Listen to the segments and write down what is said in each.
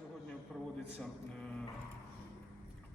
Сьогодні проводиться е,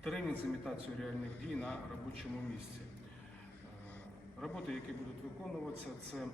тренінг з імітацією реальних дій на робочому місці. Е, Роботи, які будуть виконуватися, це е,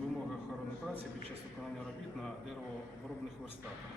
вимоги охорони праці під час виконання робіт на деревообробних верстатах.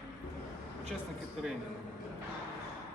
Учасники тренінгу,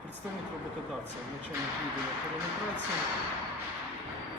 представник роботодавця, начальник відділу охорони праці,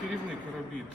керівник робіт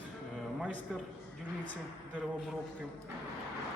майстер дільниці деревообробки,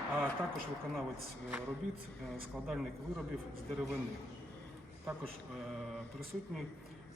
а також виконавець е, робіт, е, складальник виробів з деревини. Також е, присутній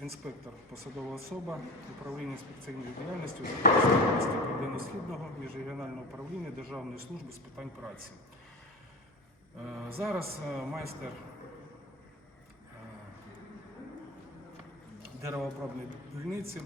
інспектор, посадова особа управління інспекційної діяльності Південно-Східного міжрегіонального управління Державної служби з питань праці. Зараз майстер деревообробної дільниці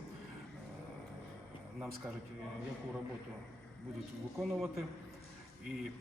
нам скажуть, яку роботу будуть виконувати і е,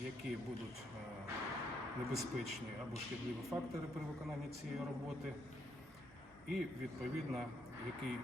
які будуть е, небезпечні або шкідливі фактори при виконанні цієї роботи, і відповідно який е,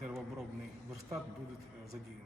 деревообробний верстат буде е, задіяний.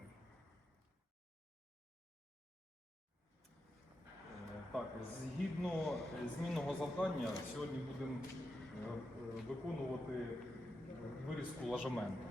Е, Так, згідно е, змінного завдання, сьогодні будемо е, е, виконувати вирізку ложементу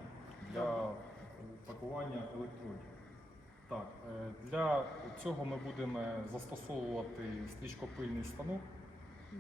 для пакування електронів. Так, е, для цього ми будемо застосовувати стрічкопильний станок е,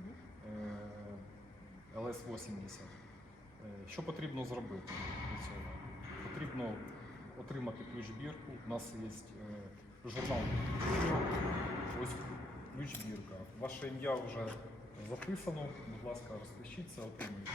ЛС-80. Е, Що потрібно зробити для цього? Потрібно отримати ключ-бірку. У нас є журнал. Ось ключ-бірка. Ваше ім'я вже записано. Будь ласка, розпишіться, отримуйте.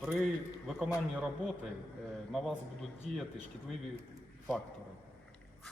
При виконанні роботи е, на вас будуть діяти шкідливі фактори.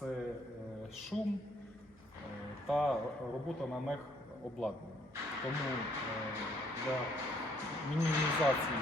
Це е, шум е, та робота на мех обладнання. Тому для мінімізації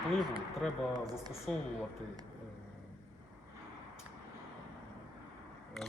впливу треба застосовувати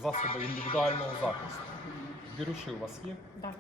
засоби індивідуального захисту. Біруші у вас є? Так.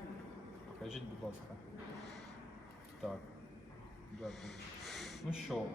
Покажіть, будь ласка. Так. Дякую. Ну що,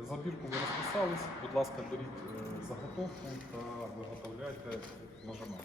за забірку ви розписались. Будь ласка, беріть е, заготовку та виготовляйте ножами.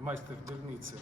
Майстер дільниці е,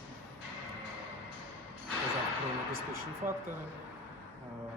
сказав про небезпечні фактори. Е,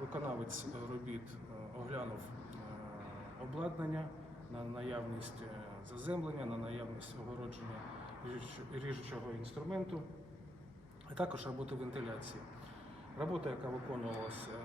Виконавець робіт е, оглянув е, обладнання на наявність е, заземлення, на наявність огородження ріжучого інструменту, а також роботи вентиляції. Робота, яка виконувалась, е,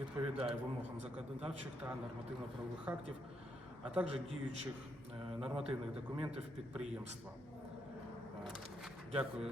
відповідає вимогам законодавчих та нормативно-правових актів, а також діючих е, нормативних документів підприємства. Е, Дякую